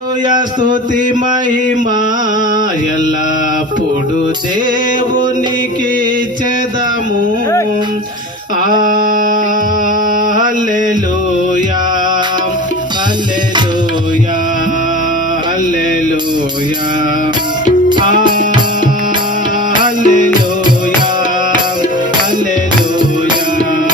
స్తుతి మహిమా ఎల్లప్పుడు దేవునికి చెదము? హల్లెలూయా హల్లెలూయా హల్లెలూయా.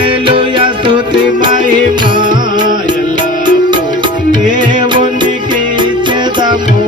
హల్లెలూయా స్తుతి మహిమా ఎలా దేవునికి చెదము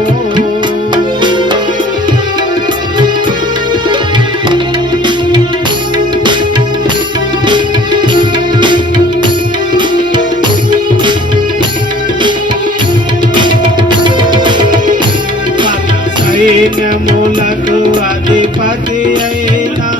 మన సైన్యములకు అధిపతి అయిన ఆ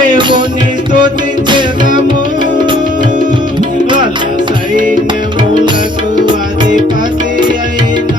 దేవుని స్తుతించెదము సైన్యములకు అధిపతి అయిన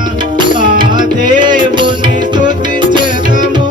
ఆ దేవుని స్తుతించెదము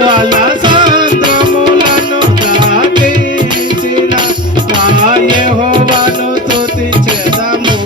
వాళ్ళ సాంద్రములను దాటించిన ఆ యెహోవాను స్తుతించెదము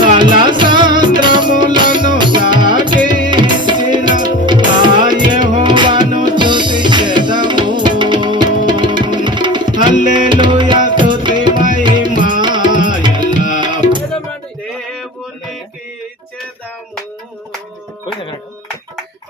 వాళ్ళ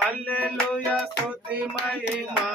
అల్లెలుయ స్తుతి మహిమా.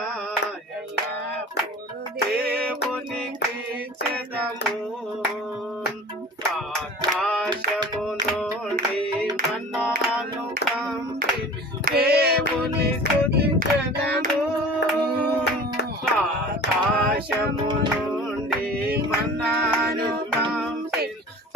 ఎల్లప్పుడూ దేవునికి చెదము ఆకాశము నుండి మన్నాను పంపి దేవుని స్తుతించెదము. ఆకాశము నుండి మన్నాను పంపి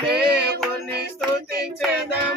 దేవుని స్తుతించెదము.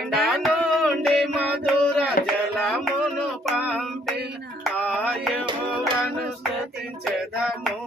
బండ నుండి మధుర జలమును పంపిన ఆయహోవను స్తుతించెదము.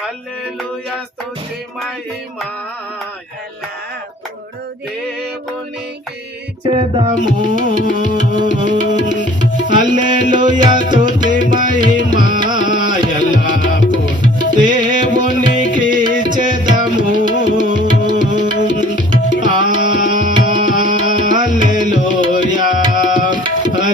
హల్లెలూయా స్తుతి మహిమా. దేవునికి చెదము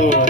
Oh.